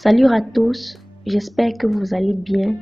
Salut à tous, j'espère que vous allez bien.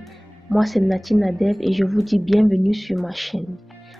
Moi c'est Natine Adev et je vous dis bienvenue sur ma chaîne.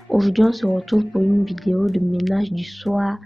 Aujourd'hui on se retrouve pour une vidéo de ménage du soir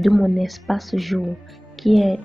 de mon espace jour qui est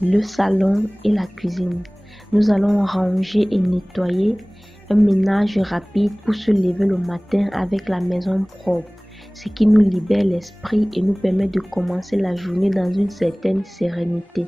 le salon et la cuisine. Nous allons ranger et nettoyer un ménage rapide pour se lever le matin avec la maison propre, ce qui nous libère l'esprit et nous permet de commencer la journée dans une certaine sérénité.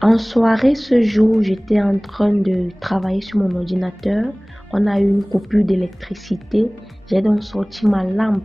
En soirée ce jour, j'étais en train de travailler sur mon ordinateur. On a eu une coupure d'électricité. J'ai donc sorti ma lampe.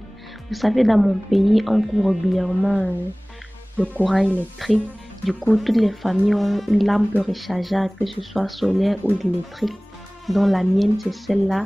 Vous savez, dans mon pays, on couvre régulièrement euh, le courant électrique. Du coup, toutes les familles ont une lampe rechargeable, que ce soit solaire ou électrique. Dont la mienne, c'est celle-là.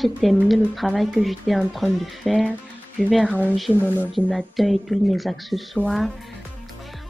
J'ai terminé le travail que j'étais en train de faire. Je vais ranger mon ordinateur et tous mes accessoires.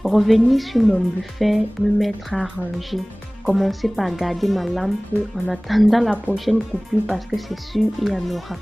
Revenir sur mon buffet, me mettre à ranger. Commencer par garder ma lampe en attendant la prochaine coupure parce que c'est sûr il y en aura.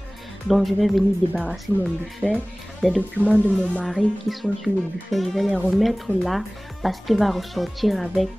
Donc je vais venir débarrasser mon buffet. Les documents de mon mari qui sont sur le buffet, je vais les remettre là parce qu'il va ressortir avec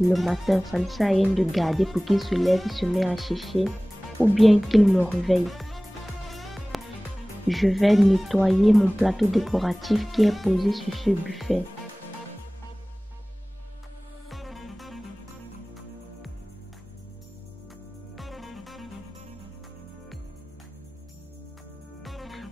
le matin. Ça ne sert à rien de garder pour qu'il se lève, il se met à chercher ou bien qu'il me réveille je vais nettoyer mon plateau décoratif qui est posé sur ce buffet.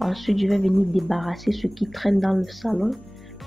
Ensuite, je vais venir débarrasser ce qui traîne dans le salon.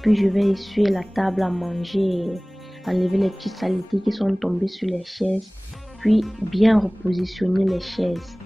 Puis, je vais essuyer la table à manger, enlever les petites saletés qui sont tombées sur les chaises, puis bien repositionner les chaises.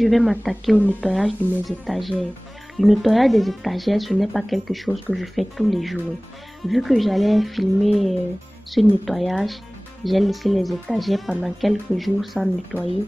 Je vais m'attaquer au nettoyage de mes étagères. Le nettoyage des étagères, ce n'est pas quelque chose que je fais tous les jours. Vu que j'allais filmer euh, ce nettoyage, j'ai laissé les étagères pendant quelques jours sans nettoyer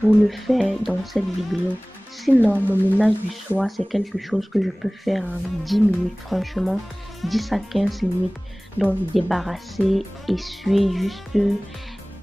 pour le faire dans cette vidéo. Sinon, mon ménage du soir, c'est quelque chose que je peux faire en 10 minutes, franchement, 10 à 15 minutes. Donc, débarrasser, essuyer juste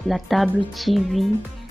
la table TV,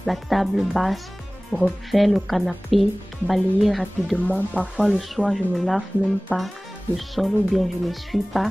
la table basse, refaire le canapé, balayer rapidement. Parfois le soir, je ne lave même pas le sol ou bien je ne suis pas.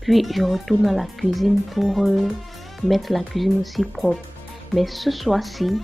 Puis je retourne à la cuisine pour euh, mettre la cuisine aussi propre. Mais ce soir-ci,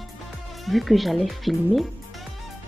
vu que j'allais filmer,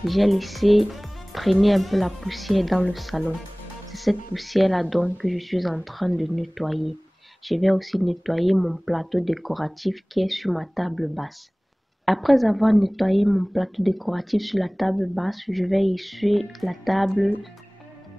j'ai laissé traîner un peu la poussière dans le salon. C'est cette poussière-là donc que je suis en train de nettoyer. Je vais aussi nettoyer mon plateau décoratif qui est sur ma table basse. Après avoir nettoyé mon plateau décoratif sur la table basse, je vais essuyer la table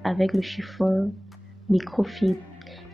avec le chiffon microfibre.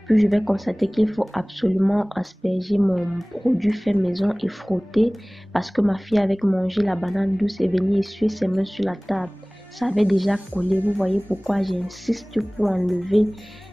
Puis je vais constater qu'il faut absolument asperger mon produit fait maison et frotter parce que ma fille avait mangé la banane douce et venue essuyer ses mains sur la table. Ça avait déjà collé. Vous voyez pourquoi j'insiste pour enlever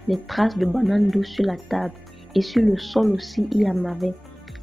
les traces de banane douce sur la table. Et sur le sol aussi, il y en avait.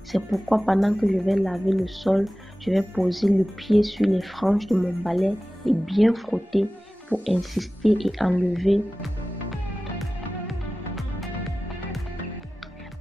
C'est pourquoi pendant que je vais laver le sol, je vais poser le pied sur les franges de mon balai et bien frotter pour insister et enlever.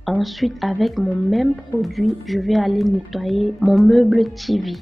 Ensuite, avec mon même produit, je vais aller nettoyer mon meuble TV.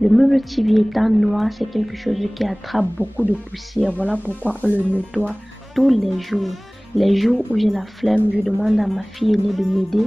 Le meuble TV étant noir, c'est quelque chose qui attrape beaucoup de poussière. Voilà pourquoi on le nettoie tous les jours. Les jours où j'ai la flemme, je demande à ma fille aînée de m'aider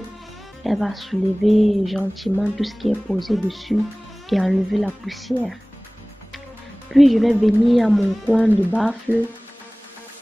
elle va soulever gentiment tout ce qui est posé dessus et enlever la poussière. Puis je vais venir à mon coin de baffle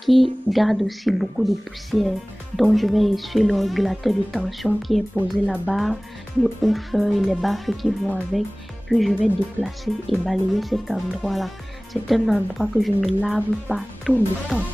qui garde aussi beaucoup de poussière. Donc je vais essuyer le régulateur de tension qui est posé là-bas, le ouf et les baffles qui vont avec. Puis je vais déplacer et balayer cet endroit-là. C'est un endroit que je ne lave pas tout le temps.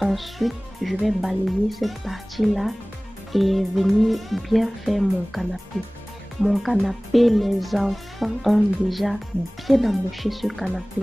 Ensuite, je vais balayer cette partie-là et venir bien faire mon canapé. Mon canapé, les enfants ont déjà bien amoché ce canapé.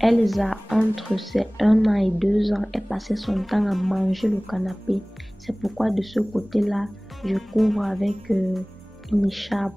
Elsa, entre ses un an et deux ans, est passé son temps à manger le canapé. C'est pourquoi de ce côté-là, je couvre avec euh, une écharpe.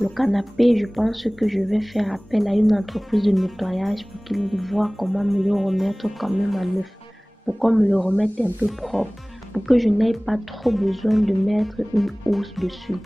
Le canapé, je pense que je vais faire appel à une entreprise de nettoyage pour qu'ils voient comment me le remettre quand même à neuf. Pour qu'on me le remette un peu propre. Pour que je n'aie pas trop besoin de mettre une housse dessus.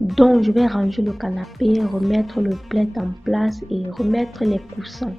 Donc, je vais ranger le canapé, remettre le plaid en place et remettre les coussins.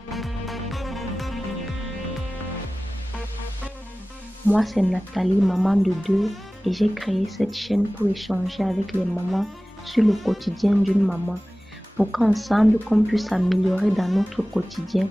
Moi, c'est Nathalie, maman de deux, et j'ai créé cette chaîne pour échanger avec les mamans sur le quotidien d'une maman, pour qu'ensemble, qu'on puisse améliorer dans notre quotidien.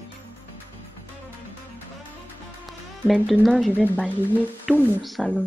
Maintenant, je vais balayer tout mon salon.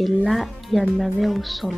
Et là, il y en avait au sol.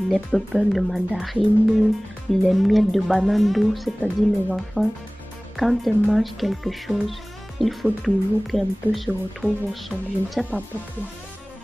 Les pépins de mandarine, les miettes de banane d'eau, c'est-à-dire les enfants, quand elles mangent quelque chose, il faut toujours qu'un peu se retrouve au sol. Je ne sais pas pourquoi.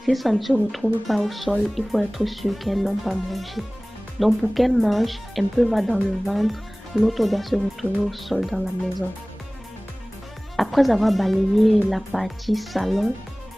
Si ça ne se retrouve pas au sol, il faut être sûr qu'elles n'ont pas mangé. Donc pour qu'elles mangent, un peu va dans le ventre, l'autre doit se retrouver au sol dans la maison. Après avoir balayé la partie salon,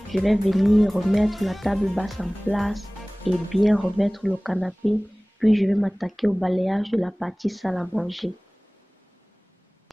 je vais venir remettre la table basse en place et bien remettre le canapé, puis je vais m'attaquer au balayage de la partie salle à manger.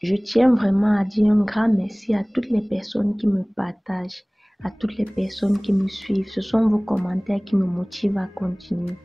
Je tiens vraiment à dire un grand merci à toutes les personnes qui me partagent, à toutes les personnes qui me suivent. Ce sont vos commentaires qui me motivent à continuer.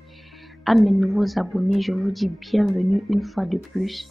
À mes nouveaux abonnés, je vous dis bienvenue une fois de plus.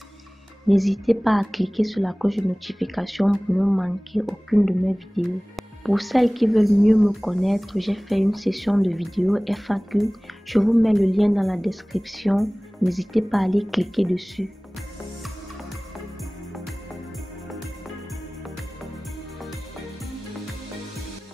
N'hésitez pas à cliquer sur la cloche de notification pour ne manquer aucune de mes vidéos. Pour celles qui veulent mieux me connaître, j'ai fait une session de vidéo FAQ. Je vous mets le lien dans la description. N'hésitez pas à aller cliquer dessus.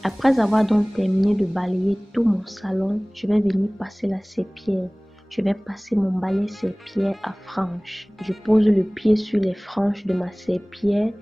Après avoir donc terminé de balayer tout mon salon, je vais venir passer la serpillère. Je vais passer mon balai serpillère à franges. Je pose le pied sur les franges de ma serpillère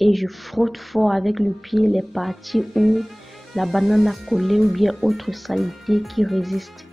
et je frotte fort avec le pied les parties où la banane a collé ou bien autre saleté qui résiste.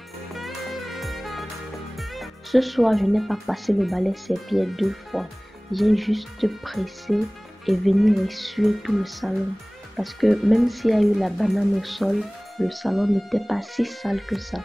Ce soir, je n'ai pas passé le balai serpillère deux fois. J'ai juste pressé et venu essuyer tout le salon. Parce que même s'il y a eu la banane au sol, le salon n'était pas si sale que ça.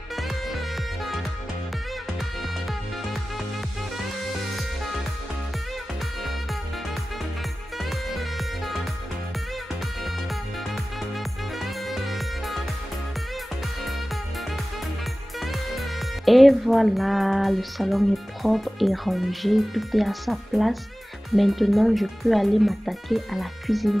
Et voilà, le salon est propre et rangé, tout est à sa place. Maintenant, je peux aller m'attaquer à la cuisine.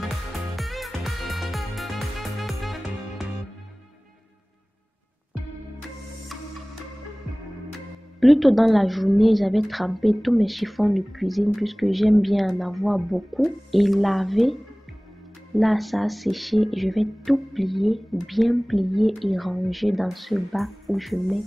Plus tôt dans la journée, j'avais trempé tous mes chiffons de cuisine puisque j'aime bien en avoir beaucoup et laver. Là, ça a séché je vais tout plier, bien plier et ranger dans ce bac où je mets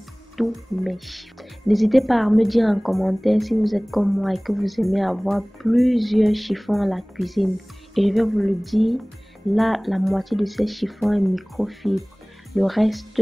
mes chiffres. N'hésitez pas à me dire en commentaire si vous êtes comme moi et que vous aimez avoir plusieurs chiffons à la cuisine. Et je vais vous le dire, là, la moitié de ces chiffons est microfibre. Le reste,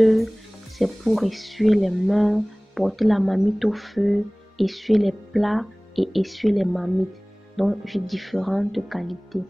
c'est pour essuyer les mains, porter la marmite au feu, essuyer les plats et essuyer les marmites. Donc, j'ai différentes qualités.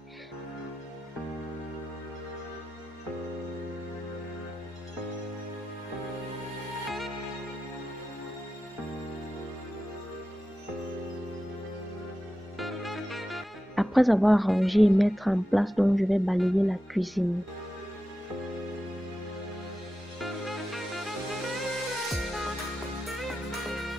Après avoir rangé et mettre en place, donc je vais balayer la cuisine.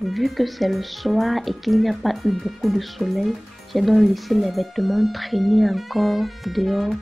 Vu que c'est le soir et qu'il n'y a pas eu beaucoup de soleil, j'ai donc laissé les vêtements traîner encore dehors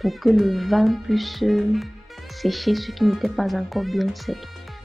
pour que le vent puisse sécher ce qui n'était pas encore bien sec.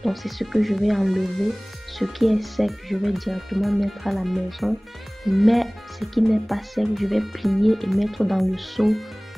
Donc c'est ce que je vais enlever. Ce qui est sec, je vais directement mettre à la maison. Mais ce qui n'est pas sec, je vais plier et mettre dans le seau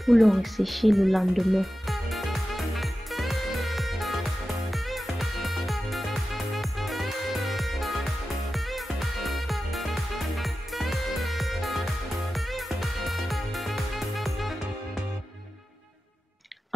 pour le ressécher le lendemain.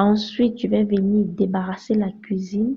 Ensuite, je vais venir débarrasser la cuisine,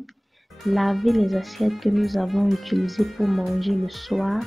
laver les assiettes que nous avons utilisées pour manger le soir,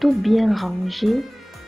tout bien ranger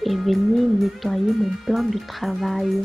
et venir nettoyer mon plan de travail.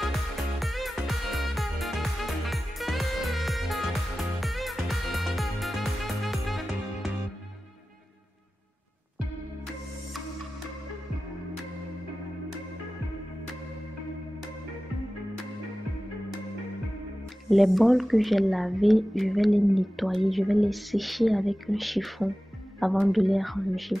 Les bols que j'ai lavés, je vais les nettoyer, je vais les sécher avec un chiffon avant de les ranger.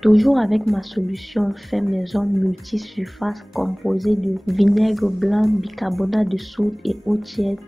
Toujours avec ma solution fait maison multi-surface composée de vinaigre blanc, bicarbonate de soude et eau tiède,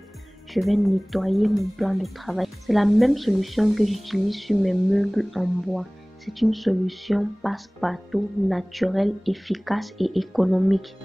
je vais nettoyer mon plan de travail. C'est la même solution que j'utilise sur mes meubles en bois. C'est une solution passe-partout, naturelle, efficace et économique.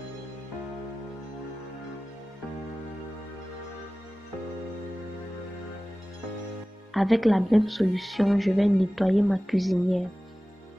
Avec la même solution, je vais nettoyer ma cuisinière.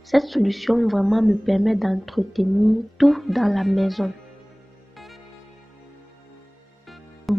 Cette solution vraiment me permet d'entretenir tout dans la maison.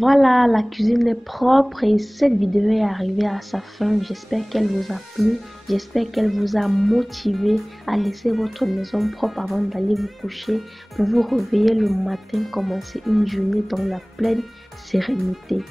Voilà, la cuisine est propre et cette vidéo est arrivée à sa fin. J'espère qu'elle vous a plu. J'espère qu'elle vous a motivé à laisser votre maison propre avant d'aller vous coucher pour vous réveiller le matin, commencer une journée dans la pleine sérénité.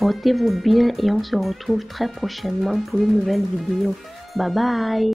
Portez-vous bien et on se retrouve très prochainement pour une nouvelle vidéo. Bye bye